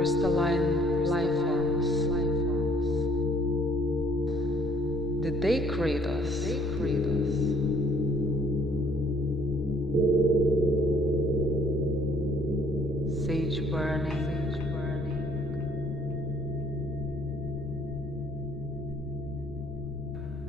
crystalline life forms. Did they create us? They create us. Sage burning. Sage burning.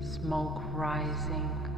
Smoke rising.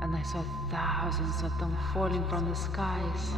And I saw thousands of them falling from the skies.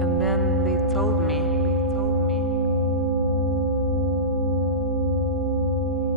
And then they told me, they told me,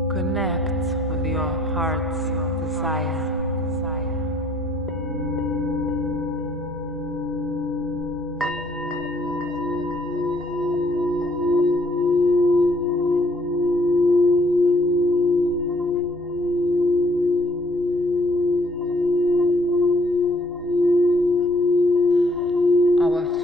connect with your heart's desire.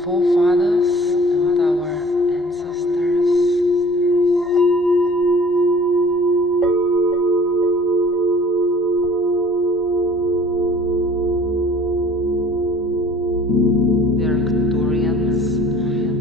Forefathers and our ancestors. The Arcturians,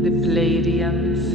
the Pleiadians,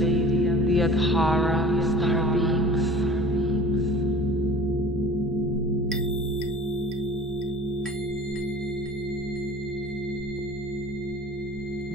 the Adhara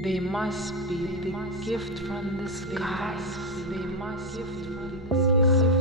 They must be the gift from the skies. They must gift from the skies.